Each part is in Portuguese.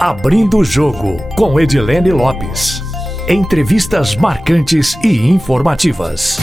Abrindo o Jogo, com Edilene Lopes. Entrevistas marcantes e informativas.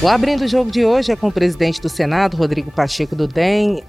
O Abrindo o Jogo de hoje é com o presidente do Senado, Rodrigo Pacheco do DEM.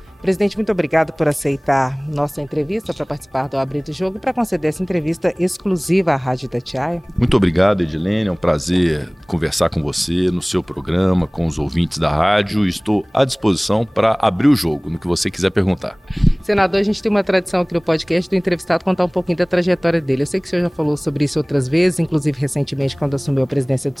Presidente, muito obrigado por aceitar nossa entrevista para participar do Abrir do Jogo e para conceder essa entrevista exclusiva à Rádio Itatiaia. Muito obrigado, Edilene. É um prazer conversar com você no seu programa, com os ouvintes da rádio. Estou à disposição para abrir o jogo, no que você quiser perguntar. Senador, a gente tem uma tradição aqui no podcast do entrevistado contar um pouquinho da trajetória dele. Eu sei que o senhor já falou sobre isso outras vezes, inclusive recentemente quando assumiu a presidência do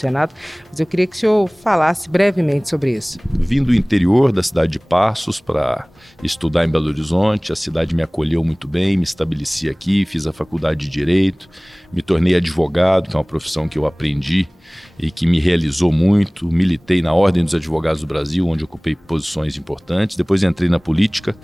Senado, mas eu queria que o senhor falasse brevemente sobre isso. Vim do interior da cidade de Passos para estudar em Belo Horizonte. A cidade me acolheu muito bem, me estabeleci aqui, fiz a faculdade de Direito, me tornei advogado, que é uma profissão que eu aprendi e que me realizou muito. Militei na Ordem dos Advogados do Brasil, onde ocupei posições importantes. Depois entrei na política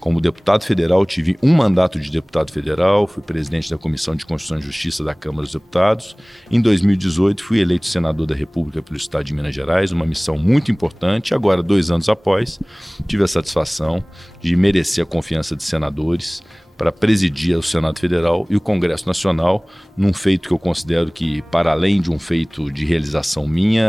como deputado federal, tive um mandato de deputado federal, fui presidente da Comissão de Constituição e Justiça da Câmara dos Deputados. Em 2018, fui eleito senador da República pelo Estado de Minas Gerais, uma missão muito importante. Agora, dois anos após, tive a satisfação de merecer a confiança de senadores para presidir o Senado Federal e o Congresso Nacional, num feito que eu considero que, para além de um feito de realização minha,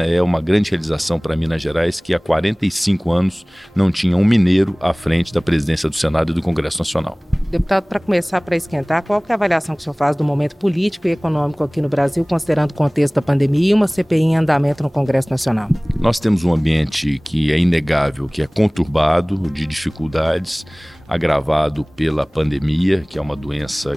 é uma grande realização para Minas Gerais, que há 45 anos não tinha um mineiro à frente da presidência do Senado e do Congresso Nacional. Deputado, para começar, para esquentar, qual é a avaliação que o senhor faz do momento político e econômico aqui no Brasil, considerando o contexto da pandemia e uma CPI em andamento no Congresso Nacional? Nós temos um ambiente que é inegável, que é conturbado, de dificuldades, agravado pela pandemia, que é uma doença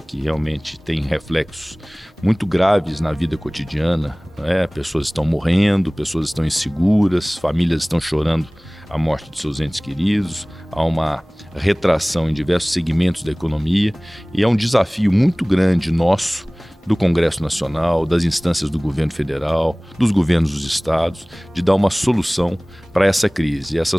que realmente tem reflexos muito graves na vida cotidiana. Né? Pessoas estão morrendo, pessoas estão inseguras, famílias estão chorando a morte de seus entes queridos, há uma retração em diversos segmentos da economia e é um desafio muito grande nosso do Congresso Nacional, das instâncias do governo federal, dos governos dos estados, de dar uma solução para essa crise. E essa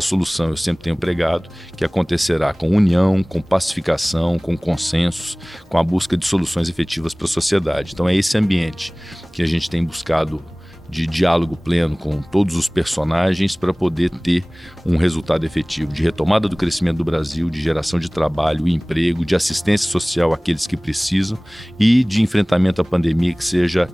solução eu sempre tenho pregado que acontecerá com união, com pacificação, com consensos, com a busca de soluções efetivas para a sociedade. Então é esse ambiente que a gente tem buscado de diálogo pleno com todos os personagens para poder ter um resultado efetivo de retomada do crescimento do Brasil, de geração de trabalho e emprego, de assistência social àqueles que precisam e de enfrentamento à pandemia que seja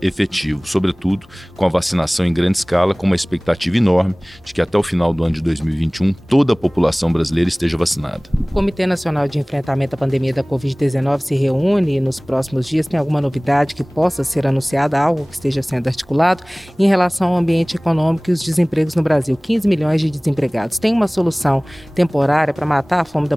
efetivo, sobretudo com a vacinação em grande escala, com uma expectativa enorme de que até o final do ano de 2021 toda a população brasileira esteja vacinada. O Comitê Nacional de Enfrentamento à Pandemia da Covid-19 se reúne nos próximos dias. Tem alguma novidade que possa ser anunciada, algo que esteja sendo articulado? Em relação ao ambiente econômico e os desempregos no Brasil. 15 milhões de desempregados. Tem uma solução temporária para matar a fome da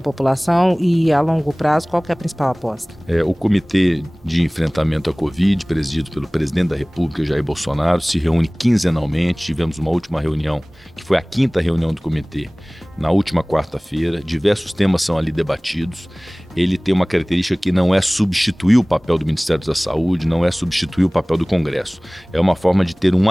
população e a longo prazo, qual é a principal aposta? É, o Comitê de Enfrentamento à Covid, presidido pelo presidente da República, Jair Bolsonaro, se reúne quinzenalmente. Tivemos uma última reunião, que foi a quinta reunião do comitê, na última quarta-feira. Diversos temas são ali debatidos ele tem uma característica que não é substituir o papel do Ministério da Saúde, não é substituir o papel do Congresso. É uma forma de ter um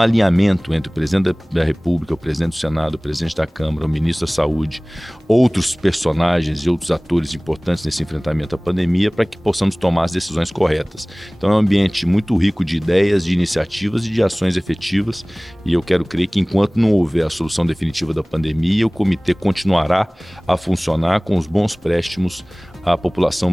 alinhamento entre o presidente da República, o presidente do Senado, o presidente da Câmara, o ministro da Saúde, outros personagens e outros atores importantes nesse enfrentamento à pandemia para que possamos tomar as decisões corretas. Então é um ambiente muito rico de ideias, de iniciativas e de ações efetivas e eu quero crer que enquanto não houver a solução definitiva da pandemia, o comitê continuará a funcionar com os bons préstimos à população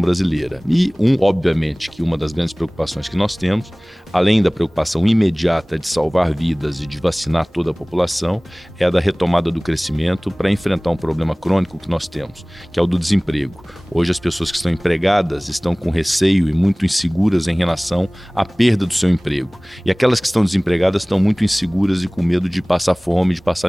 brasileira. E, um, obviamente, que uma das grandes preocupações que nós temos, além da preocupação imediata de salvar vidas e de vacinar toda a população, é a da retomada do crescimento para enfrentar um problema crônico que nós temos, que é o do desemprego. Hoje, as pessoas que estão empregadas estão com receio e muito inseguras em relação à perda do seu emprego. E aquelas que estão desempregadas estão muito inseguras e com medo de passar fome, de passar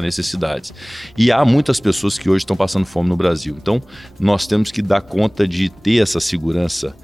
necessidades. E há muitas pessoas que hoje estão passando fome no Brasil. Então, nós temos que dar conta de ter essa segurança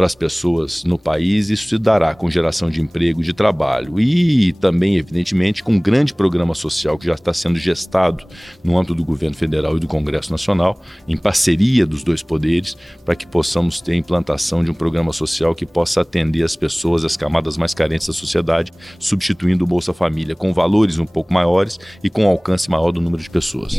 para as pessoas no país, isso se dará com geração de emprego, de trabalho e também, evidentemente, com um grande programa social que já está sendo gestado no âmbito do governo federal e do Congresso Nacional, em parceria dos dois poderes, para que possamos ter a implantação de um programa social que possa atender as pessoas, as camadas mais carentes da sociedade, substituindo o Bolsa Família, com valores um pouco maiores e com alcance maior do número de pessoas. A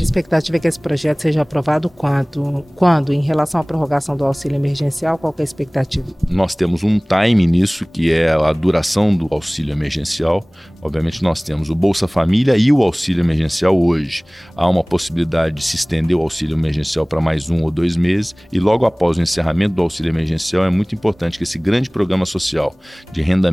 expectativa é que esse projeto seja aprovado quando? Quando? Em relação à prorrogação do auxílio emergencial, qual é a expectativa? Nós temos um time nisso, que é a duração do auxílio emergencial. Obviamente, nós temos o Bolsa Família e o auxílio emergencial hoje. Há uma possibilidade de se estender o auxílio emergencial para mais um ou dois meses, e logo após o encerramento do auxílio emergencial, é muito importante que esse grande programa social de renda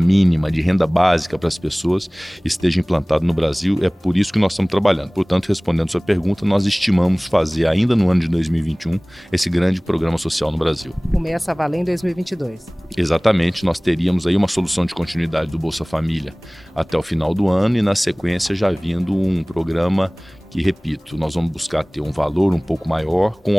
mínima, de renda básica para as pessoas, esteja implantado no Brasil. É por isso que nós estamos trabalhando. Portanto, respondendo sua pergunta, nós estimamos fazer ainda no ano de 2021 esse grande programa social no Brasil. Começa a valer em 2022. Exatamente, nós teríamos aí uma solução de continuidade do Bolsa Família até o final final do ano e na sequência já vindo um programa que, repito, nós vamos buscar ter um valor um pouco maior, com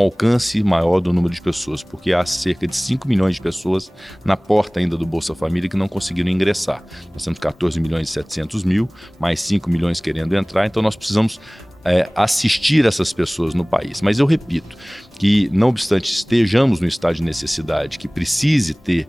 alcance maior do número de pessoas, porque há cerca de 5 milhões de pessoas na porta ainda do Bolsa Família que não conseguiram ingressar. Nós temos 14 milhões e 700 mil, mais 5 milhões querendo entrar, então nós precisamos é, assistir essas pessoas no país. Mas eu repito que, não obstante estejamos no estado de necessidade, que precise ter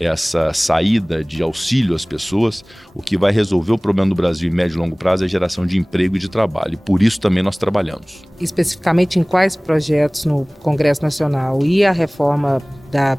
essa saída de auxílio às pessoas, o que vai resolver o problema do Brasil em médio e longo prazo é a geração de emprego e de trabalho. E por isso também nós trabalhamos. Especificamente em quais projetos no Congresso Nacional e a reforma da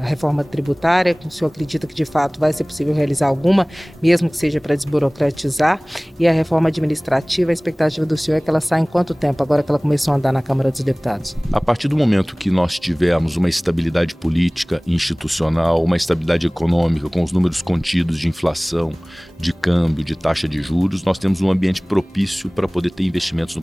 a reforma tributária, que o senhor acredita que de fato vai ser possível realizar alguma, mesmo que seja para desburocratizar, e a reforma administrativa, a expectativa do senhor é que ela saia em quanto tempo, agora que ela começou a andar na Câmara dos Deputados? A partir do momento que nós tivermos uma estabilidade política, institucional, uma estabilidade econômica, com os números contidos de inflação, de câmbio, de taxa de juros, nós temos um ambiente propício para poder ter investimentos no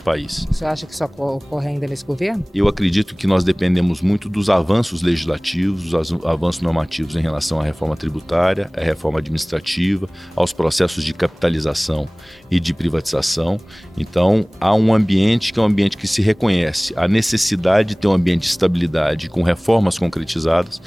país. O senhor acha que isso ocorre ainda nesse governo? Eu acredito que nós dependemos muito dos avanços legislativos, avanços normativos em relação à reforma tributária, à reforma administrativa, aos processos de capitalização e de privatização. Então, há um ambiente que é um ambiente que se reconhece a necessidade de ter um ambiente de estabilidade com reformas concretizadas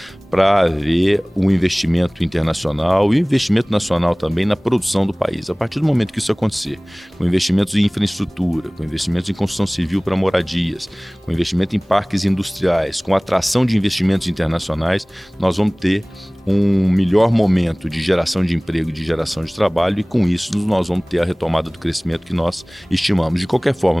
para haver um investimento internacional e um investimento nacional também na produção do país. A partir do momento que isso acontecer, com investimentos em infraestrutura, com investimentos em construção civil para moradias, com investimento em parques industriais, com atração de investimentos internacionais, nós vamos ter um melhor momento de geração de emprego e de geração de trabalho, e com isso nós vamos ter a retomada do crescimento que nós estimamos. De qualquer forma,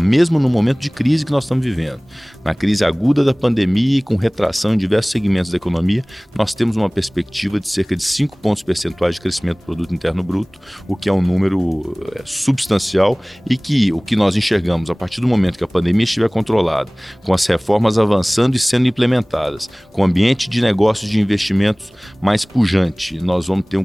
mesmo no momento de crise que nós estamos vivendo, na crise aguda da pandemia e com retração em diversos segmentos da economia, nós temos uma perspectiva de cerca de 5 pontos percentuais de crescimento do produto interno bruto, o que é um número é, substancial e que o que nós enxergamos a partir do momento que a pandemia estiver controlada, com as reformas avançando e sendo implementadas, com o ambiente de negócios de investimentos mais mais pujante, nós vamos ter um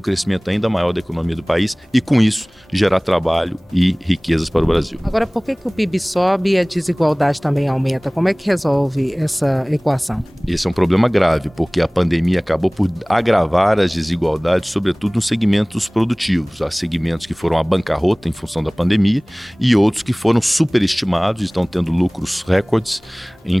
crescimento ainda maior da economia do país e, com isso, gerar trabalho e riquezas para o Brasil. Agora, por que, que o PIB sobe e a desigualdade também aumenta? Como é que resolve essa equação? Esse é um problema grave, porque a pandemia acabou por agravar as desigualdades, sobretudo nos segmentos produtivos. Há segmentos que foram à bancarrota em função da pandemia e outros que foram superestimados, estão tendo lucros recordes em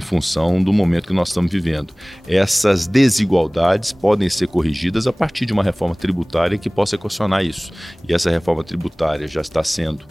função do momento que nós estamos vivendo. Essas desigualdades podem ser corrigidas corrigidas a partir de uma reforma tributária que possa equacionar isso. E essa reforma tributária já está sendo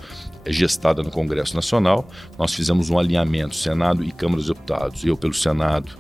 gestada no Congresso Nacional. Nós fizemos um alinhamento, Senado e Câmara dos Deputados, eu pelo Senado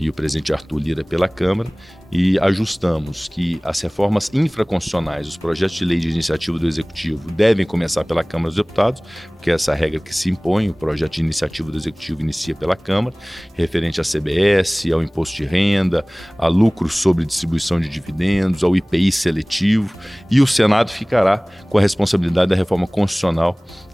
e o presidente Arthur Lira pela Câmara, e ajustamos que as reformas infraconstitucionais, os projetos de lei de iniciativa do Executivo, devem começar pela Câmara dos Deputados, porque é essa regra que se impõe, o projeto de iniciativa do Executivo inicia pela Câmara, referente à CBS, ao imposto de renda, a lucros sobre distribuição de dividendos, ao IPI seletivo, e o Senado ficará com a responsabilidade da reforma constitucional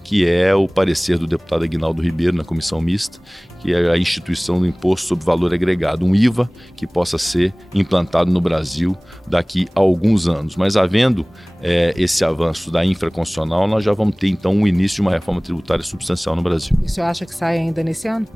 que é o parecer do deputado Aguinaldo Ribeiro na comissão mista, que é a instituição do imposto sobre valor agregado, um IVA que possa ser implantado no Brasil daqui a alguns anos. Mas havendo é, esse avanço da infraconstitucional, nós já vamos ter então o início de uma reforma tributária substancial no Brasil. E o senhor acha que sai ainda nesse ano?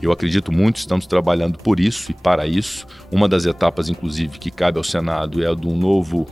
Eu acredito muito, estamos trabalhando por isso e para isso. Uma das etapas, inclusive, que cabe ao Senado é a do novo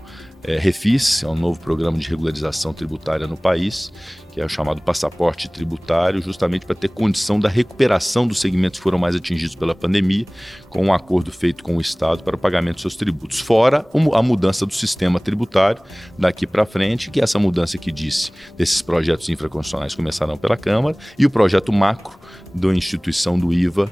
é, Refis, é um novo programa de regularização tributária no país, que é o chamado passaporte tributário, justamente para ter condição da recuperação dos segmentos que foram mais atingidos pela pandemia, com um acordo feito com o Estado para o pagamento de seus tributos. Fora a mudança do sistema tributário daqui para frente, que é essa mudança que disse desses projetos infraconstitucionais começarão pela Câmara, e o projeto macro da instituição do IVA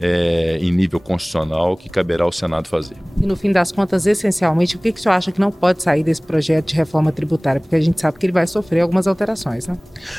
é, em nível constitucional que caberá ao Senado fazer. E no fim das contas, essencialmente, o que, que o senhor acha que não pode sair desse projeto de reforma tributária? Porque a gente sabe que ele vai sofrer algumas alterações, né?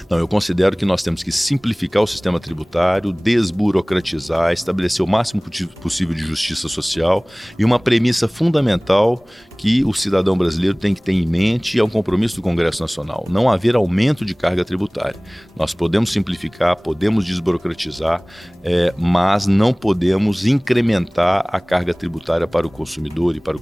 Não, eu considero que nós temos que simplificar o sistema tributário, desburocratizar, estabelecer o máximo possível de justiça social e uma premissa fundamental que o cidadão brasileiro tem que ter em mente é um compromisso do Congresso Nacional: não haver aumento de carga tributária. Nós podemos simplificar, podemos desburocratizar, é, mas não podemos incrementar a carga tributária para o consumidor e para o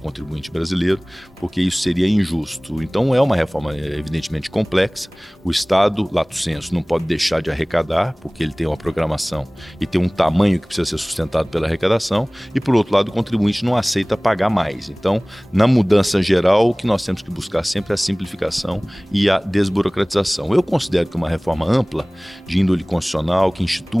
contribuinte brasileiro, porque isso seria injusto. Então, é uma reforma evidentemente complexa. O Estado, lato senso, não pode deixar de arrecadar, porque ele tem uma programação e tem um tamanho que precisa ser sustentado pela arrecadação, e por outro lado, o contribuinte não aceita pagar mais. Então, na mudança mudança geral, o que nós temos que buscar sempre é a simplificação e a desburocratização. Eu considero que uma reforma ampla, de índole constitucional, que institua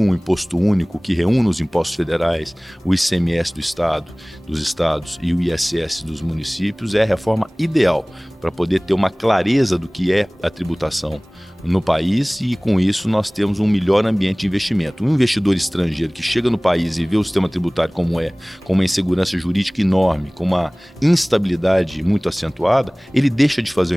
um imposto único, que reúna os impostos federais, o ICMS do Estado, dos estados e o ISS dos municípios, é a reforma ideal para poder ter uma clareza do que é a tributação no país e com isso nós temos um melhor ambiente de investimento. Um investidor estrangeiro que chega no país e vê o sistema tributário como é, com uma insegurança jurídica enorme, com uma instabilidade muito acentuada, ele deixa de fazer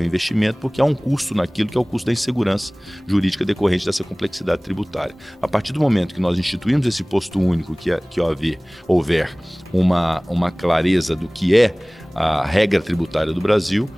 o investimento porque há um custo naquilo que é o custo da insegurança jurídica decorrente dessa complexidade tributária. A partir do momento que nós instituímos esse posto único, que, é, que houver, houver uma, uma clareza do que é a regra tributária do Brasil,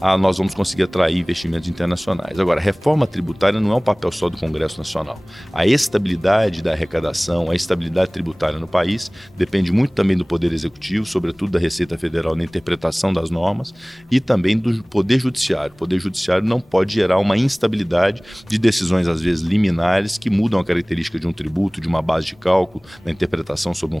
ah, nós vamos conseguir atrair investimentos internacionais. Agora, reforma tributária não é um papel só do Congresso Nacional. A estabilidade da arrecadação, a estabilidade tributária no país depende muito também do Poder Executivo, sobretudo da Receita Federal na interpretação das normas e também do Poder Judiciário. O Poder Judiciário não pode gerar uma instabilidade de decisões, às vezes, liminares, que mudam a característica de um tributo, de uma base de cálculo, na interpretação sobre um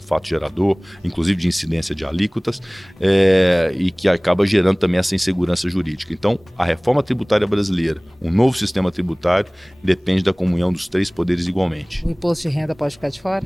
fato gerador, inclusive de incidência de alíquotas, é, e que acaba gerando também essa insegurança jurídica Então, a reforma tributária brasileira, um novo sistema tributário, depende da comunhão dos três poderes igualmente. O imposto de renda pode ficar de fora?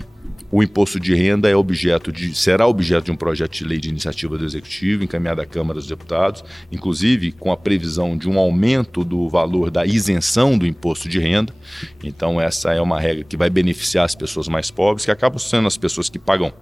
O imposto de renda é objeto de, será objeto de um projeto de lei de iniciativa do Executivo, encaminhado à Câmara dos Deputados, inclusive com a previsão de um aumento do valor da isenção do imposto de renda. Então, essa é uma regra que vai beneficiar as pessoas mais pobres, que acabam sendo as pessoas que pagam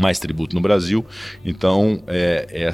mais tributo no Brasil. Então, é,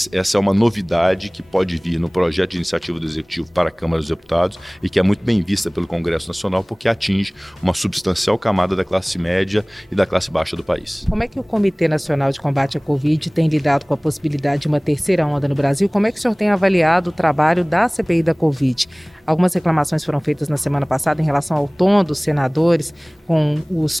essa é uma novidade que pode vir no projeto de iniciativa do Executivo para a Câmara dos Deputados e que é muito bem vista pelo Congresso Nacional porque atinge uma substancial camada da classe média e da classe baixa do país. Como é que o Comitê Nacional de Combate à Covid tem lidado com a possibilidade de uma terceira onda no Brasil? Como é que o senhor tem avaliado o trabalho da CPI da Covid? Algumas reclamações foram feitas na semana passada em relação ao tom dos senadores com os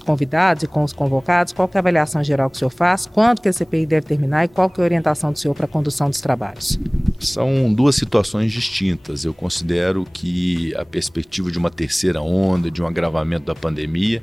convidados e com os convocados. Qual é a avaliação geral que o senhor faz? Quando que a CPI deve terminar e qual é a orientação do senhor para a condução dos trabalhos? São duas situações distintas. Eu considero que a perspectiva de uma terceira onda, de um agravamento da pandemia,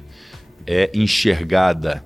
é enxergada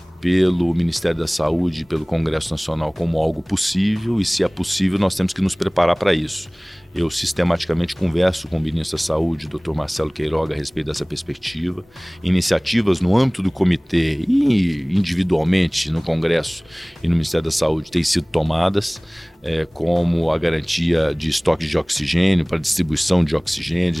pelo Ministério da Saúde e pelo Congresso Nacional como algo possível e, se é possível, nós temos que nos preparar para isso. Eu sistematicamente converso com o ministro da Saúde, Dr. Marcelo Queiroga, a respeito dessa perspectiva. Iniciativas no âmbito do comitê e individualmente no Congresso e no Ministério da Saúde têm sido tomadas, é, como a garantia de estoque de oxigênio, para distribuição de oxigênio,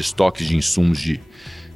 estoques de insumos de,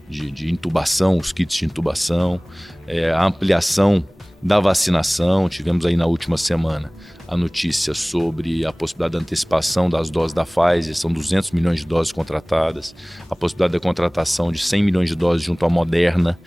de, de intubação, os kits de intubação, é, a ampliação da vacinação. Tivemos aí na última semana a notícia sobre a possibilidade da antecipação das doses da Pfizer, são 200 milhões de doses contratadas, a possibilidade da contratação de 100 milhões de doses junto à Moderna,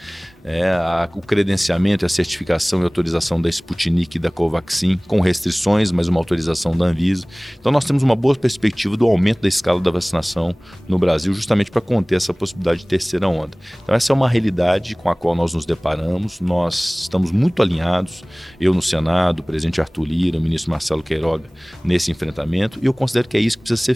é, a, o credenciamento, a certificação e autorização da Sputnik e da Covaxin, com restrições, mas uma autorização da Anvisa. Então nós temos uma boa perspectiva do aumento da escala da vacinação no Brasil, justamente para conter essa possibilidade de terceira onda. Então essa é uma realidade com a qual nós nos deparamos, nós estamos muito alinhados, eu no Senado, o presidente Arthur Lira, o ministro Marcelo Queiroga, nesse enfrentamento, e eu considero que é isso que precisa ser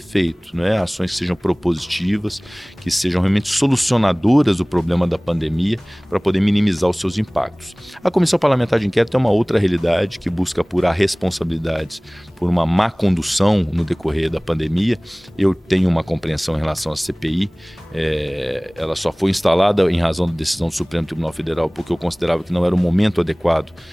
feito, né? ações que sejam propositivas, que sejam realmente solucionadoras do problema da pandemia, para poder poder minimizar os seus impactos. A Comissão Parlamentar de Inquérito é uma outra realidade que busca apurar responsabilidades por uma má condução no decorrer da pandemia. Eu tenho uma compreensão em relação à CPI, é, ela só foi instalada em razão da decisão do Supremo Tribunal Federal porque eu considerava que não era o momento adequado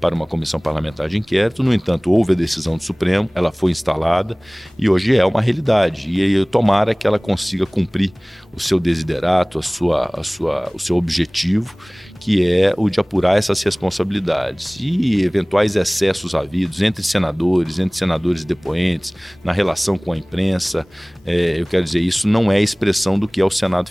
para uma comissão parlamentar de inquérito. No entanto, houve a decisão do Supremo, ela foi instalada e hoje é uma realidade. E tomara que ela consiga cumprir o seu desiderato, a sua, a sua, o seu objetivo que é o de apurar essas responsabilidades e eventuais excessos havidos entre senadores, entre senadores depoentes, na relação com a imprensa. É, eu quero dizer, isso não é expressão do que é o Senado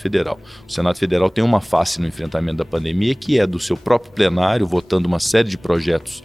Federal. O Senado Federal tem uma face no enfrentamento da pandemia que é do seu próprio plenário, votando uma série de projetos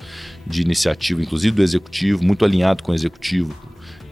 de iniciativa, inclusive do Executivo, muito alinhado com o Executivo,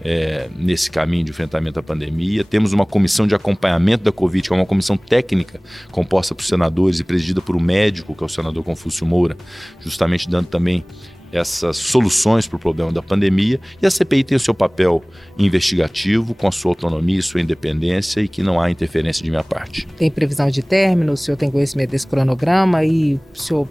é, nesse caminho de enfrentamento à pandemia. Temos uma comissão de acompanhamento da Covid, que é uma comissão técnica composta por senadores e presidida por um médico, que é o senador Confúcio Moura, justamente dando também essas soluções para o problema da pandemia. E a CPI tem o seu papel investigativo, com a sua autonomia e sua independência, e que não há interferência de minha parte. Tem previsão de término? O senhor tem conhecimento desse cronograma e o senhor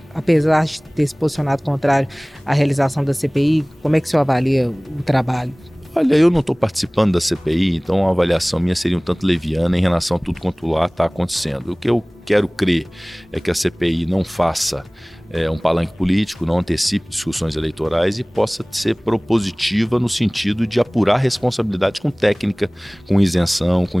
apesar de ter se posicionado contrário à realização da CPI, como é que o senhor avalia o trabalho? Olha, eu não estou participando da CPI, então a avaliação minha seria um tanto leviana em relação a tudo quanto lá está acontecendo. O que eu quero crer é que a CPI não faça é, um palanque político, não antecipe discussões eleitorais e possa ser propositiva no sentido de apurar responsabilidades com técnica, com isenção, com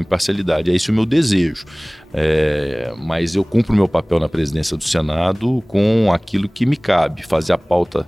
imparcialidade. É esse o meu desejo. É, mas eu cumpro meu papel na presidência do Senado com aquilo que me cabe, fazer a pauta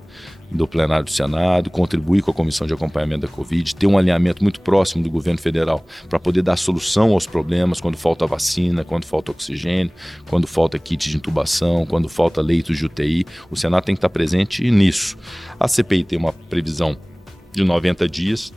do plenário do Senado, contribuir com a comissão de acompanhamento da Covid, ter um alinhamento muito próximo do governo federal para poder dar solução aos problemas quando falta vacina, quando falta oxigênio, quando falta kit de intubação, quando falta leitos de UTI. O Senado tem que estar presente nisso. A CPI tem uma previsão de 90 dias,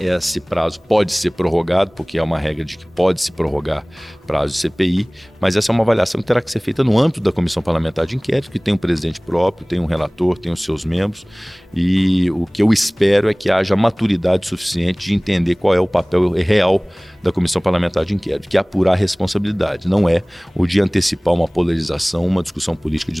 esse prazo pode ser prorrogado, porque é uma regra de que pode se prorrogar prazo de CPI, mas essa é uma avaliação que terá que ser feita no âmbito da Comissão Parlamentar de Inquérito, que tem um presidente próprio, tem um relator, tem os seus membros, e o que eu espero é que haja maturidade suficiente de entender qual é o papel real da Comissão Parlamentar de Inquérito, que é apurar a responsabilidade, não é o de antecipar uma polarização, uma discussão política de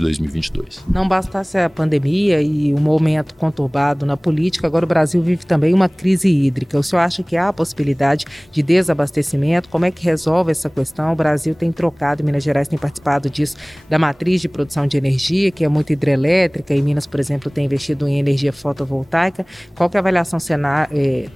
2022. Não bastasse a pandemia e o momento conturbado na política, agora o Brasil vive também uma crise hídrica. O senhor acha que há a possibilidade de desabastecimento? Como é que resolve essa questão? O Brasil tem trocado, Minas Gerais tem participado disso, da matriz de produção de energia, que é muito hidrelétrica, e Minas, por exemplo, tem investido em energia fotovoltaica. Qual é a avaliação cenário, eh,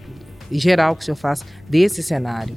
geral que o senhor faz desse cenário?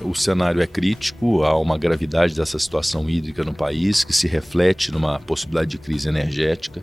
O cenário é crítico, há uma gravidade dessa situação hídrica no país que se reflete numa possibilidade de crise energética.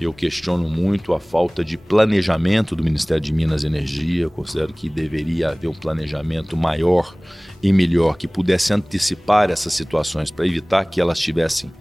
Eu questiono muito a falta de planejamento do Ministério de Minas e Energia. Eu considero que deveria haver um planejamento maior e melhor que pudesse antecipar essas situações para evitar que elas tivessem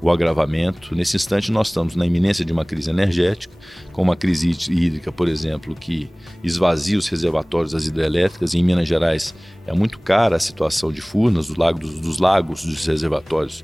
o agravamento. Nesse instante, nós estamos na iminência de uma crise energética, com uma crise hídrica, por exemplo, que esvazia os reservatórios das hidrelétricas. Em Minas Gerais é muito cara a situação de Furnas, dos lagos, dos, lagos, dos reservatórios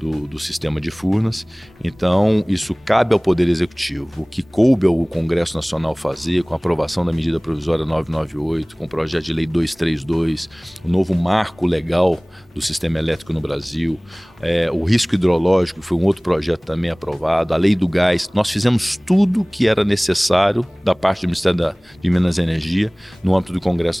do, do, sistema de Furnas. Então, isso cabe ao Poder Executivo. O que coube ao Congresso Nacional fazer, com a aprovação da medida provisória 998, com o projeto de lei 232, o novo marco legal do sistema elétrico no Brasil, é, o risco hidrológico, foi um outro projeto também aprovado, a lei do gás. Nós fizemos tudo que era necessário da parte do Ministério da, de Minas e Energia no âmbito do Congresso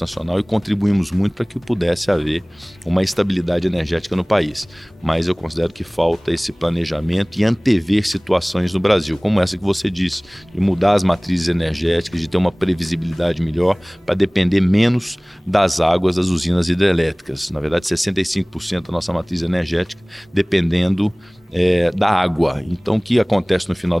Nacional e contribuímos muito para que pudesse haver uma estabilidade energética no país. Mas eu considero que falta esse planejamento e antever situações no Brasil, como essa que você disse, de mudar as matrizes energéticas, de ter uma previsibilidade melhor para depender menos das águas das usinas hidrelétricas. Na verdade, 65% da nossa matriz energética dependendo é, da água. Então, o que acontece no final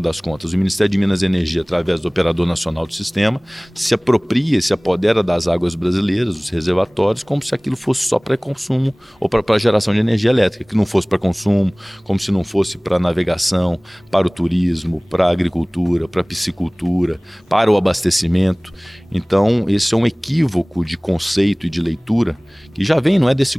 das contas? O Ministério de Minas e Energia, através do Operador Nacional do Sistema, se apropria, se apodera das águas brasileiras, dos reservatórios, como se aquilo fosse só para consumo ou para geração de energia elétrica, que não fosse para consumo, como se não fosse para navegação, para o turismo, para a agricultura, para a piscicultura, para o abastecimento. Então, esse é um equívoco de conceito e de leitura que já vem, não é desse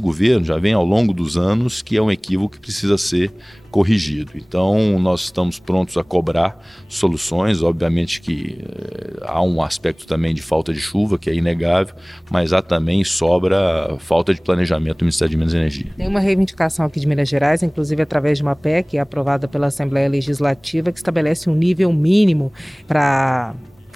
governo, já vem ao longo dos anos, que é um equívoco que precisa ser corrigido. Então, nós estamos prontos a cobrar soluções. Obviamente que eh, há um aspecto também de falta de chuva, que é inegável, mas há também sobra falta de planejamento do Ministério de Minas e Energia. Tem uma reivindicação aqui de Minas Gerais, inclusive através de uma PEC aprovada pela Assembleia Legislativa, que estabelece um nível mínimo para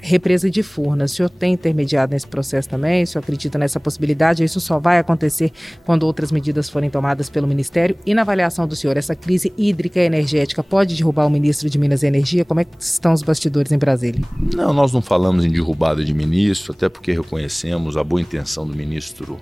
represa de Furnas. O senhor tem intermediado nesse processo também? O senhor acredita nessa possibilidade? Isso só vai acontecer quando outras medidas forem tomadas pelo Ministério? E na avaliação do senhor, essa crise hídrica e energética pode derrubar o ministro de Minas e Energia? Como é que estão os bastidores em Brasília? Não, nós não falamos em derrubada de ministro, até porque reconhecemos a boa intenção do ministro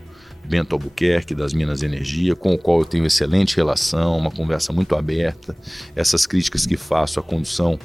Bento Albuquerque, das Minas Energia, com o qual eu tenho excelente relação, uma conversa muito aberta. Essas críticas que faço à condução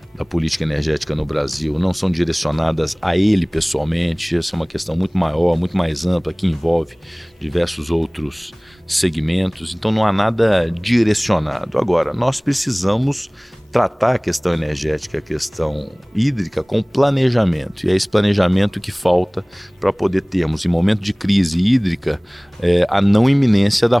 da política energética no Brasil não são direcionadas a ele pessoalmente, essa é uma questão muito maior, muito mais ampla, que envolve diversos outros segmentos, então não há nada direcionado. Agora, nós precisamos tratar a questão energética, a questão hídrica com planejamento. E é esse planejamento que falta para poder termos, em momento de crise hídrica, é, a não iminência da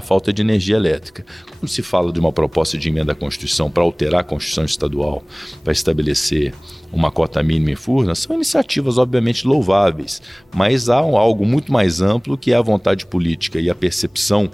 falta de energia elétrica. Quando se fala de uma proposta de emenda à Constituição para alterar a Constituição estadual, para estabelecer uma cota mínima em Furnas, são iniciativas obviamente louváveis, mas há algo muito mais amplo que é a vontade política e a percepção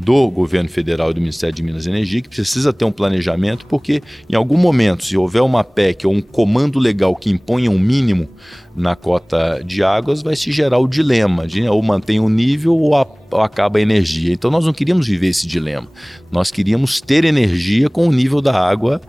do governo federal e do Ministério de Minas e Energia, que precisa ter um planejamento, porque em algum momento, se houver uma PEC ou um comando legal que imponha um mínimo na cota de águas, vai se gerar o dilema de ou mantém o nível ou, a, ou acaba a energia. Então nós não queríamos viver esse dilema. Nós queríamos ter energia com o nível da água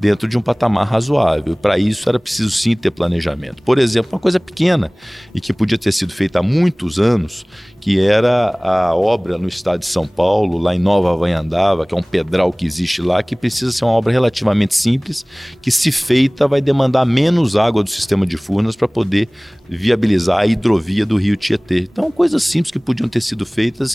dentro de um patamar razoável. Para isso era preciso sim ter planejamento. Por exemplo, uma coisa pequena e que podia ter sido feita há muitos anos, que era a obra no estado de São Paulo, lá em Nova Vanhandava, que é um pedral que existe lá, que precisa ser uma obra relativamente simples, que se feita vai demandar menos água do sistema de Furnas para poder viabilizar a hidrovia do rio Tietê. Então, coisas simples que podiam ter sido feitas,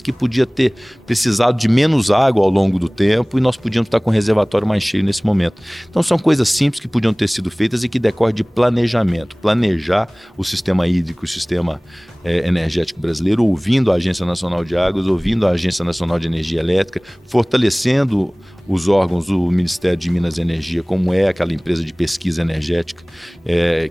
que podia ter precisado de menos água ao longo do tempo e nós podíamos estar com o reservatório mais cheio nesse momento. Então, são coisas simples que podiam ter sido feitas e que decorrem de planejamento. Planejar o sistema hídrico, o sistema é, energético brasileiro, ouvindo a Agência Nacional de Águas, ouvindo a Agência Nacional de Energia Elétrica, fortalecendo os órgãos do Ministério de Minas e Energia, como é aquela empresa de pesquisa energética é,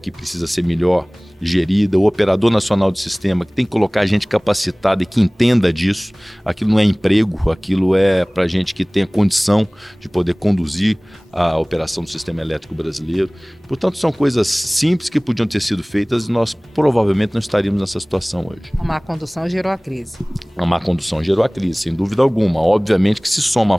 que precisa ser melhor gerida, o operador nacional do sistema, que tem que colocar gente capacitada e que entenda disso. Aquilo não é emprego, aquilo é para gente que tenha condição de poder conduzir a operação do sistema elétrico brasileiro. Portanto, são coisas simples que podiam ter sido feitas e nós provavelmente não estaríamos nessa situação hoje. A má condução gerou a crise. A má condução gerou a crise, sem dúvida alguma. Obviamente que se soma a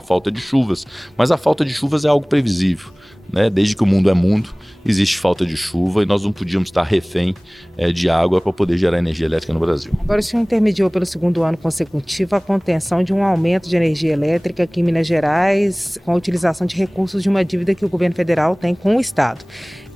falta de chuvas, mas a falta de chuvas é algo previsível. Né? Desde que o mundo é mundo, existe falta de chuva e nós não podíamos estar refém é, de água para poder gerar energia elétrica no Brasil. Agora, o senhor intermediou pelo segundo ano consecutivo a contenção de um aumento de energia elétrica aqui em Minas Gerais com a utilização de recursos de uma dívida que o governo federal tem com o Estado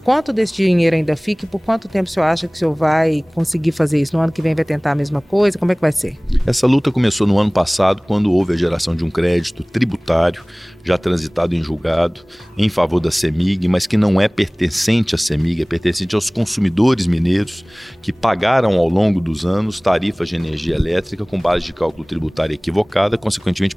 quanto desse dinheiro ainda fica e por quanto tempo o senhor acha que o senhor vai conseguir fazer isso? No ano que vem vai tentar a mesma coisa? Como é que vai ser? Essa luta começou no ano passado, quando houve a geração de um crédito tributário, já transitado em julgado, em favor da CEMIG, mas que não é pertencente à CEMIG, é pertencente aos consumidores mineiros que pagaram ao longo dos anos tarifas de energia elétrica com base de cálculo tributário equivocada, consequentemente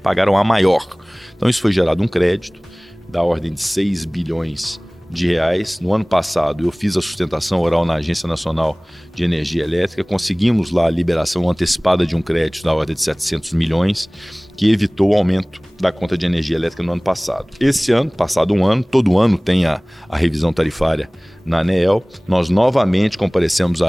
pagaram a maior. Então isso foi gerado um crédito da ordem de 6 bilhões de reais. No ano passado, eu fiz a sustentação oral na Agência Nacional de Energia Elétrica, conseguimos lá a liberação antecipada de um crédito da ordem de 700 milhões, que evitou o aumento da conta de energia elétrica no ano passado. Esse ano, passado um ano, todo ano tem a, a revisão tarifária na ANEEL. Nós novamente comparecemos à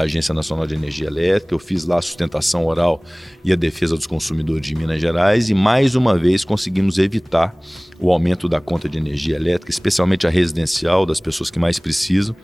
Agência Nacional de Energia Elétrica, eu fiz lá a sustentação oral e a defesa dos consumidores de Minas Gerais e mais uma vez conseguimos evitar o aumento da conta de energia elétrica, especialmente a residencial das pessoas que mais precisam,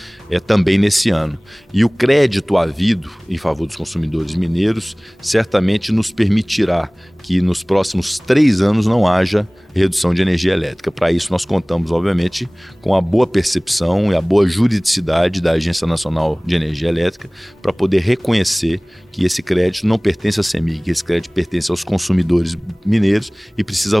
é também nesse ano. E o crédito havido em favor dos consumidores mineiros certamente nos permitirá que nos próximos três anos não haja redução de energia elétrica. Para isso, nós contamos, obviamente, com a boa percepção e a boa juridicidade da Agência Nacional de Energia Elétrica para poder reconhecer que esse crédito não pertence à CEMIG, que esse crédito pertence aos consumidores mineiros e precisa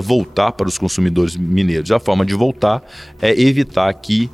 voltar para os consumidores mineiros. A forma de voltar é evitar que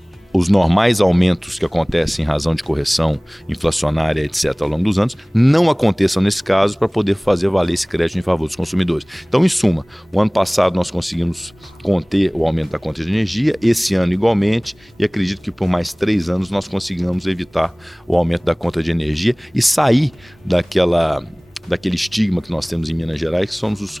os normais aumentos que acontecem em razão de correção inflacionária, etc., ao longo dos anos, não aconteçam nesse caso para poder fazer valer esse crédito em favor dos consumidores. Então, em suma, o ano passado nós conseguimos conter o aumento da conta de energia, esse ano igualmente, e acredito que por mais três anos nós conseguimos evitar o aumento da conta de energia e sair daquela daquele estigma que nós temos em Minas Gerais, que somos os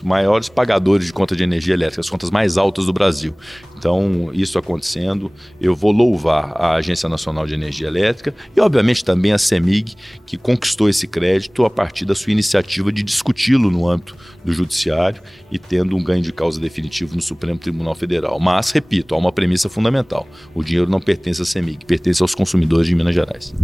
maiores pagadores de conta de energia elétrica, as contas mais altas do Brasil. Então, isso acontecendo, eu vou louvar a Agência Nacional de Energia Elétrica e, obviamente, também a CEMIG, que conquistou esse crédito a partir da sua iniciativa de discuti-lo no âmbito do Judiciário e tendo um ganho de causa definitivo no Supremo Tribunal Federal. Mas, repito, há uma premissa fundamental: o dinheiro não pertence à CEMIG, pertence aos consumidores de Minas Gerais.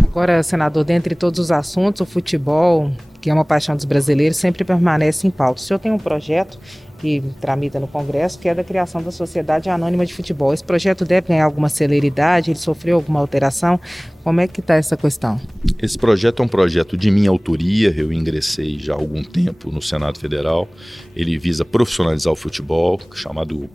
Agora, senador, dentre todos os assuntos, o futebol que é uma paixão dos brasileiros, sempre permanece em pauta. O senhor tem um projeto que tramita no Congresso, que é da criação da Sociedade Anônima de Futebol. Esse projeto deve ganhar alguma celeridade? Ele sofreu alguma alteração? Como é que está essa questão? Esse projeto é um projeto de minha autoria, eu ingressei já há algum tempo no Senado Federal. Ele visa profissionalizar o futebol, chamado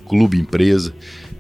Clube Empresa,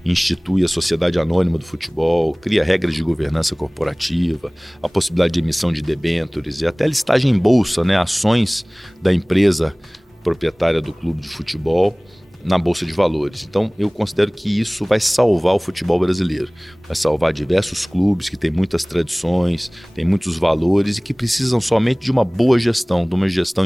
institui a Sociedade Anônima do Futebol, cria regras de governança corporativa, a possibilidade de emissão de debêntures e até listagem em bolsa, né, ações da empresa proprietária do clube de futebol na bolsa de valores. Então, eu considero que isso vai salvar o futebol brasileiro, vai salvar diversos clubes que têm muitas tradições, têm muitos valores e que precisam somente de uma boa gestão, de uma gestão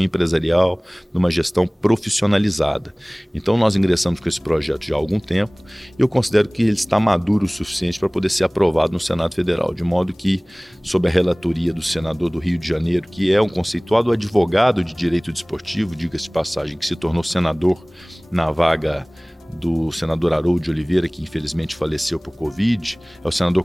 empresarial, de uma gestão profissionalizada. Então, nós ingressamos com esse projeto já há algum tempo e eu considero que ele está maduro o suficiente para poder ser aprovado no Senado Federal, de modo que, sob a relatoria do senador do Rio de Janeiro, que é um conceituado advogado de direito desportivo, diga-se de passagem, que se tornou senador na vaga paga do senador Haroldo de Oliveira, que infelizmente faleceu por Covid, é o senador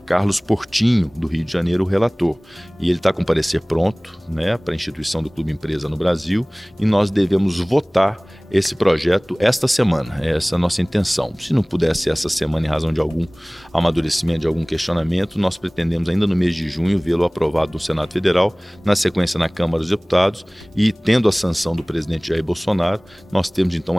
Carlos Portinho, do Rio de Janeiro, o relator. E ele está com parecer pronto né, para a instituição do Clube Empresa no Brasil e nós devemos votar esse projeto esta semana. Essa é a nossa intenção. Se não pudesse essa semana, em razão de algum amadurecimento, de algum questionamento, nós pretendemos ainda no mês de junho vê-lo aprovado no Senado Federal, na sequência na Câmara dos Deputados e tendo a sanção do presidente Jair Bolsonaro, nós temos então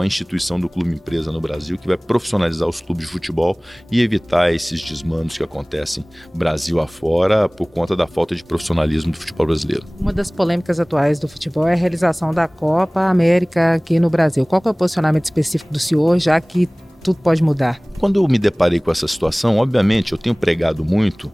a instituição do Clube Empresa no Brasil que vai profissionalizar os clubes de futebol e evitar esses desmandos que acontecem Brasil afora por conta da falta de profissionalismo do futebol brasileiro. Uma das polêmicas atuais do futebol é a realização da Copa América aqui no Brasil. Qual é o posicionamento específico do senhor, já que tudo pode mudar? Quando eu me deparei com essa situação, obviamente eu tenho pregado muito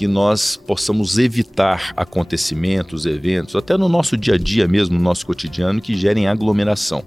que nós possamos evitar acontecimentos, eventos, até no nosso dia a dia mesmo, no nosso cotidiano, que gerem aglomeração.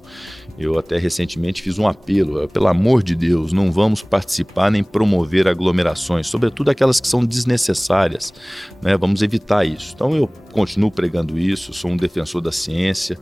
Eu até recentemente fiz um apelo, pelo amor de Deus, não vamos participar nem promover aglomerações, sobretudo aquelas que são desnecessárias. Né? Vamos evitar isso. Então eu continuo pregando isso, sou um defensor da ciência,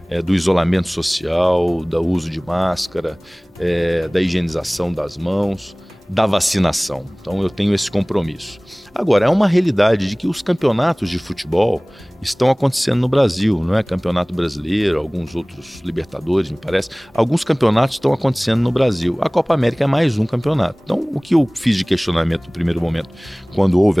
é, do isolamento social, do uso de máscara, é, da higienização das mãos, da vacinação. Então eu tenho esse compromisso. Agora, é uma realidade de que os campeonatos de futebol estão acontecendo no Brasil, não é? Campeonato brasileiro, alguns outros Libertadores, me parece. Alguns campeonatos estão acontecendo no Brasil. A Copa América é mais um campeonato. Então, o que eu fiz de questionamento no primeiro momento, quando houve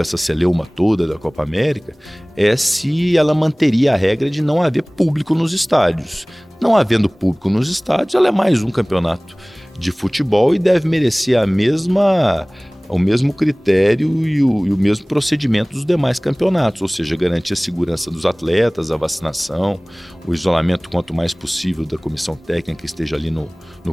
essa celeuma toda da Copa América, é se ela manteria a regra de não haver público nos estádios. Não havendo público nos estádios, ela é mais um campeonato de futebol e deve merecer a mesma o mesmo critério e o, e o, mesmo procedimento dos demais campeonatos, ou seja, garantir a segurança dos atletas, a vacinação, o isolamento quanto mais possível da comissão técnica que esteja ali no, no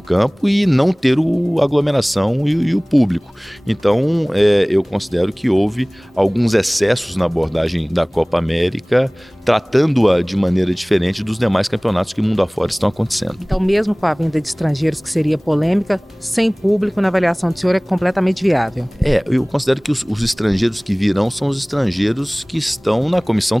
campo e não ter o, aglomeração e, e o público. Então, é, eu considero que houve alguns excessos na abordagem da Copa América, tratando-a de maneira diferente dos demais campeonatos que mundo afora estão acontecendo. Então, mesmo com a vinda de estrangeiros, que seria polêmica, sem público, na avaliação do senhor, é completamente viável. É, eu considero que os, os, estrangeiros que virão são os estrangeiros que estão na comissão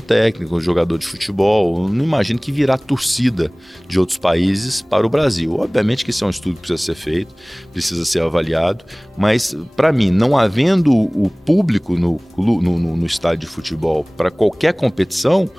técnica, o jogador de futebol. Eu não imagino que virá torcida de outros países para o Brasil. Obviamente que isso é um estudo que precisa ser feito, precisa ser avaliado, mas para mim, não havendo o público no, no, no, estádio de futebol para qualquer competição,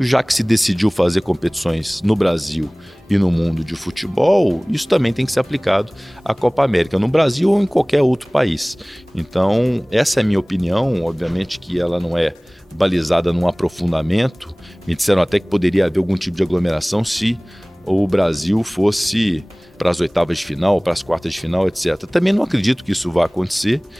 já que se decidiu fazer competições no Brasil e no mundo de futebol, isso também tem que ser aplicado à Copa América, no Brasil ou em qualquer outro país. Então, essa é a minha opinião, obviamente que ela não é balizada num aprofundamento. Me disseram até que poderia haver algum tipo de aglomeração se o Brasil fosse para as oitavas de final, para as quartas de final, etc. Também não acredito que isso vá acontecer,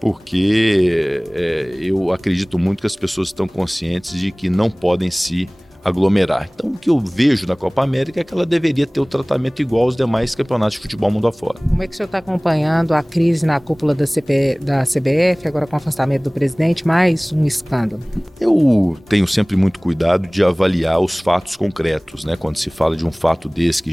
porque é, eu acredito muito que as pessoas estão conscientes de que não podem se aglomerar. Então, o que eu vejo na Copa América é que ela deveria ter o tratamento igual aos demais campeonatos de futebol mundo afora. Como é que o senhor está acompanhando a crise na cúpula da, CP, da CBF, agora com o afastamento do presidente, mais um escândalo? Eu tenho sempre muito cuidado de avaliar os fatos concretos, né? Quando se fala de um fato desse que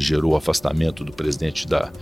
gerou o afastamento do presidente da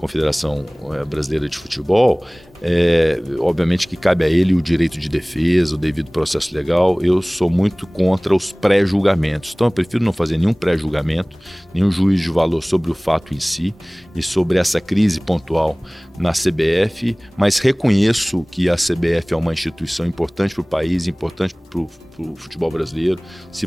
Confederação eh, Brasileira de Futebol, é, obviamente que cabe a ele o direito de defesa, o devido processo legal. Eu sou muito contra os pré-julgamentos. Então eu prefiro não fazer nenhum pré-julgamento, nenhum juízo de valor sobre o fato em si e sobre essa crise pontual na CBF, mas reconheço que a CBF é uma instituição importante para o país, importante o futebol brasileiro, se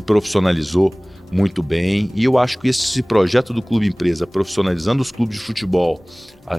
profissionalizou muito bem. E eu acho que esse projeto do Clube Empresa, profissionalizando os clubes de futebol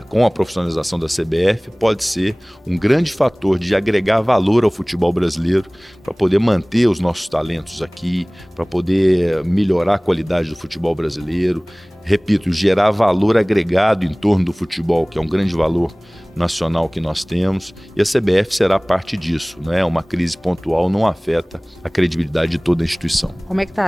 com a profissionalização da CBF, pode ser um grande fator de agregar valor ao futebol brasileiro, para poder manter os nossos talentos aqui, para poder melhorar a qualidade do futebol brasileiro. Repito, gerar valor agregado em torno do futebol, que é um grande valor nacional que nós temos, e a CBF será parte disso. Né? Uma crise pontual não afeta a credibilidade de toda a instituição. Como é que está a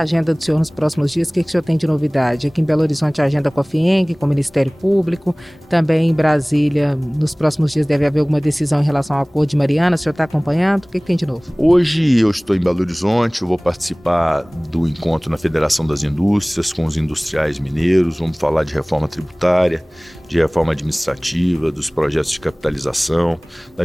agenda do senhor nos próximos dias? O que, que o senhor tem de novidade? Aqui em Belo Horizonte a agenda com a FIENG, com o Ministério Público, também em Brasília, nos próximos dias deve haver alguma decisão em relação ao acordo de Mariana, o senhor está acompanhando? O que, que tem de novo? Hoje eu estou em Belo Horizonte, eu vou participar do encontro na Federação das Indústrias com os industriais mineiros, vamos falar de reforma tributária, de reforma administrativa, dos projetos de capitalização, da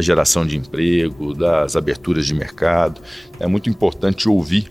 geração de emprego, das aberturas de mercado. É muito importante ouvir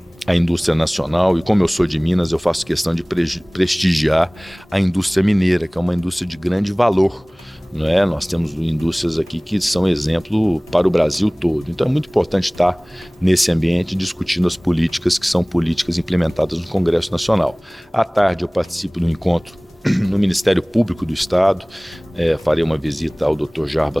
a indústria nacional e como eu sou de Minas, eu faço questão de prestigiar a indústria mineira, que é uma indústria de grande valor. Não é? Nós temos indústrias aqui que são exemplo para o Brasil todo. Então é muito importante estar nesse ambiente discutindo as políticas que são políticas implementadas no Congresso Nacional. À tarde eu participo do encontro no Ministério Público do Estado. É, farei uma visita ao Dr. Jarba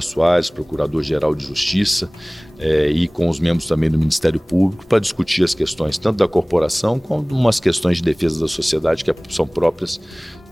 Soares, Procurador-Geral de Justiça, é, e com os membros também do Ministério Público para discutir as questões tanto da corporação quanto umas questões de defesa da sociedade que é, são próprias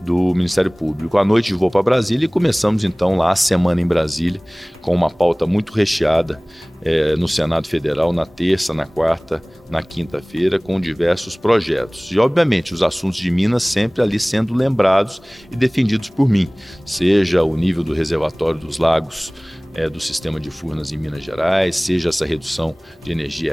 do Ministério Público. À noite vou para Brasília e começamos então lá a semana em Brasília com uma pauta muito recheada é, no Senado Federal na terça, na quarta, na quinta-feira com diversos projetos. E obviamente os assuntos de Minas sempre ali sendo lembrados e defendidos por mim, seja o nível do reservatório dos lagos é, do sistema de Furnas em Minas Gerais, seja essa redução de energia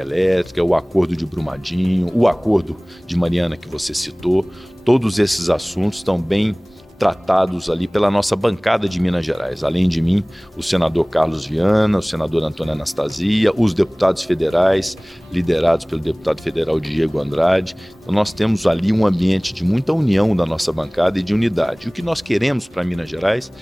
elétrica, o acordo de Brumadinho, o acordo de Mariana que você citou, todos esses assuntos estão bem tratados ali pela nossa bancada de Minas Gerais. Além de mim, o senador Carlos Viana, o senador Antônio Anastasia, os deputados federais, liderados pelo deputado federal Diego Andrade. Então, nós temos ali um ambiente de muita união da nossa bancada e de unidade. E o que nós queremos para Minas Gerais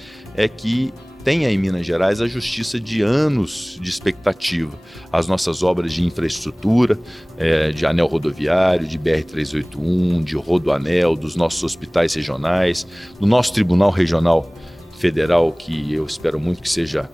é que tenha em Minas Gerais a justiça de anos de expectativa. As nossas obras de infraestrutura, é, de anel rodoviário, de BR-381, de rodoanel, dos nossos hospitais regionais, do nosso Tribunal Regional Federal, que eu espero muito que seja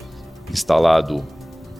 instalado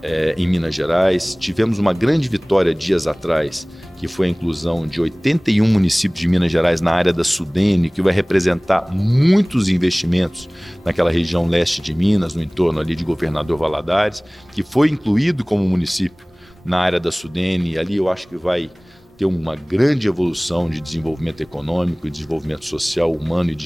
é, em Minas Gerais. Tivemos uma grande vitória dias atrás que foi a inclusão de 81 municípios de Minas Gerais na área da Sudene, que vai representar muitos investimentos naquela região leste de Minas, no entorno ali de Governador Valadares, que foi incluído como município na área da Sudene, ali eu acho que vai ter uma grande evolução de desenvolvimento econômico e desenvolvimento social, humano e de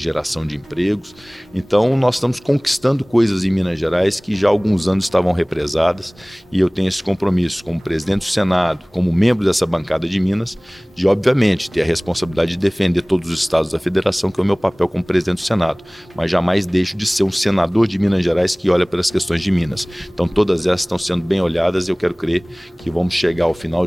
geração de empregos. Então, nós estamos conquistando coisas em Minas Gerais que já há alguns anos estavam represadas e eu tenho esse compromisso como presidente do Senado, como membro dessa bancada de Minas, de obviamente ter a responsabilidade de defender todos os estados da federação, que é o meu papel como presidente do Senado, mas jamais deixo de ser um senador de Minas Gerais que olha pelas questões de Minas. Então, todas essas estão sendo bem olhadas e eu quero crer que vamos chegar ao final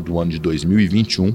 do ano de 2021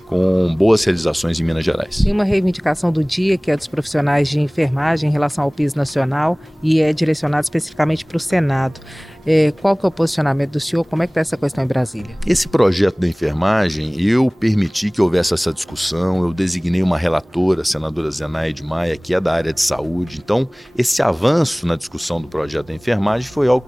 com boas realizações em Minas Gerais. Tem uma reivindicação do dia, que é dos profissionais de enfermagem em relação ao piso nacional e é direcionado especificamente para o Senado. É, qual que é o posicionamento do senhor? Como é que está essa questão em Brasília? Esse projeto da enfermagem, eu permiti que houvesse essa discussão, eu designei uma relatora, a senadora Zenaide Maia, que é da área de saúde. Então, esse avanço na discussão do projeto da enfermagem foi algo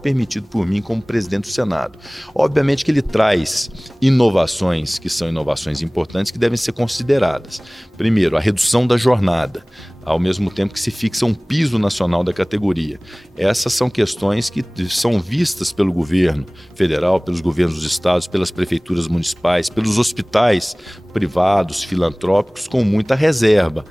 permitido por mim como presidente do Senado. Obviamente que ele traz inovações que são inovações importantes que devem ser consideradas. Primeiro, a redução da jornada ao mesmo tempo que se fixa um piso nacional da categoria. Essas são questões que são vistas pelo governo federal, pelos governos dos estados, pelas prefeituras municipais, pelos hospitais privados, filantrópicos, com muita reserva,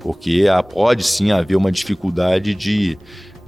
porque pode sim haver uma dificuldade de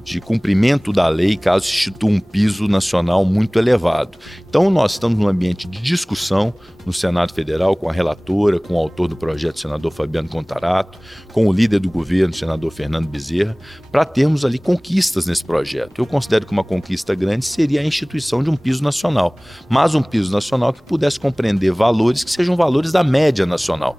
de cumprimento da lei caso institua um piso nacional muito elevado. Então, nós estamos num ambiente de discussão no Senado Federal com a relatora, com o autor do projeto, senador Fabiano Contarato, com o líder do governo, senador Fernando Bezerra, para termos ali conquistas nesse projeto. Eu considero que uma conquista grande seria a instituição de um piso nacional, mas um piso nacional que pudesse compreender valores que sejam valores da média nacional.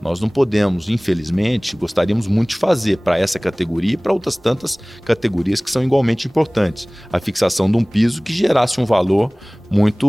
Nós não podemos, infelizmente, gostaríamos muito de fazer para essa categoria e para outras tantas categorias que são igualmente importantes. A fixação de um piso que gerasse um valor muito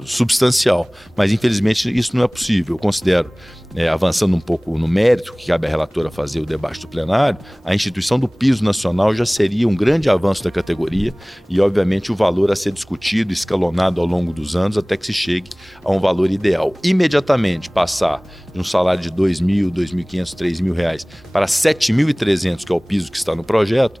substancial. Mas, infelizmente, isso não é possível. Eu considero é, avançando um pouco no mérito que cabe à relatora fazer o debate do plenário, a instituição do piso nacional já seria um grande avanço da categoria e, obviamente, o valor a ser discutido, escalonado ao longo dos anos até que se chegue a um valor ideal. Imediatamente passar de um salário de R$ 2.000, R$ 2.500, 3.000 reais para R$ 7.300, que é o piso que está no projeto,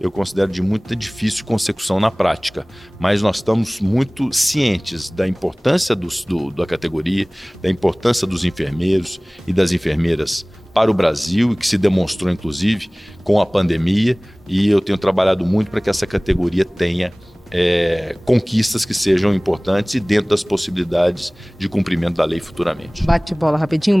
eu considero de muita difícil consecução na prática. Mas nós estamos muito cientes da importância dos, do, da categoria, da importância dos enfermeiros, e das enfermeiras para o Brasil e que se demonstrou, inclusive, com a pandemia. E eu tenho trabalhado muito para que essa categoria tenha é, conquistas que sejam importantes e dentro das possibilidades de cumprimento da lei futuramente. Bate bola rapidinho, um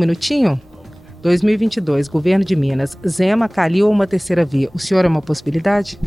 minutinho. 2022, governo de Minas, Zema, Calil ou uma terceira via? O senhor é uma possibilidade?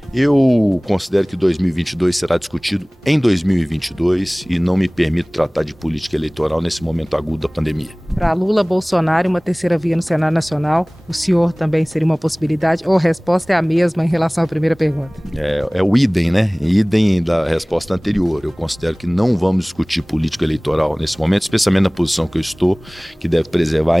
Eu considero que 2022 será discutido em 2022 e não me permito tratar de política eleitoral nesse momento agudo da pandemia. Para Lula, Bolsonaro e uma terceira via no Senado Nacional, o senhor também seria uma possibilidade? Ou a resposta é a mesma em relação à primeira pergunta? É, é o idem, né? Idem da resposta anterior. Eu considero que não vamos discutir política eleitoral nesse momento, especialmente na posição que eu estou, que deve preservar a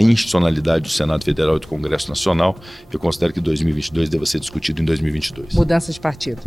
institucionalidade do Senado Federal e do Congresso Nacional. Eu considero que 2022 deva ser discutido em 2022. Mudança de partido?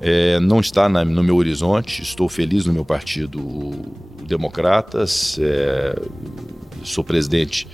É, não está na, no meu horizonte. Estou feliz no meu partido Democratas. É, sou presidente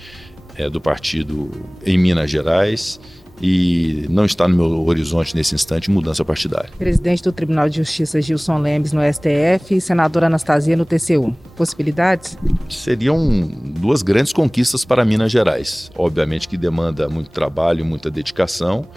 é, do partido em Minas Gerais e não está no meu horizonte nesse instante mudança partidária. Presidente do Tribunal de Justiça Gilson Lemes no STF e senadora Anastasia no TCU. Possibilidades? Seriam duas grandes conquistas para Minas Gerais. Obviamente que demanda muito trabalho, muita dedicação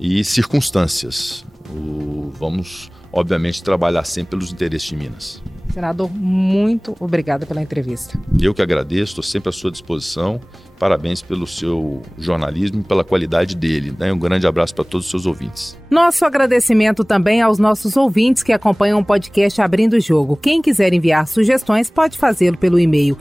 e circunstâncias. O, vamos, obviamente, trabalhar sempre pelos interesses de Minas. Senador, muito obrigada pela entrevista. Eu que agradeço, estou sempre à sua disposição. Parabéns pelo seu jornalismo e pela qualidade dele. Né? Um grande abraço para todos os seus ouvintes. Nosso agradecimento também aos nossos ouvintes que acompanham o podcast Abrindo o Jogo. Quem quiser enviar sugestões pode fazê-lo pelo e-mail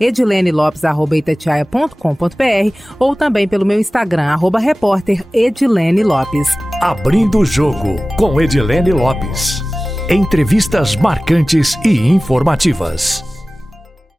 edilenelopes.com.br ou também pelo meu Instagram, arroba repórter Edilene Lopes. Abrindo o Jogo com Edilene Lopes. Entrevistas marcantes e informativas.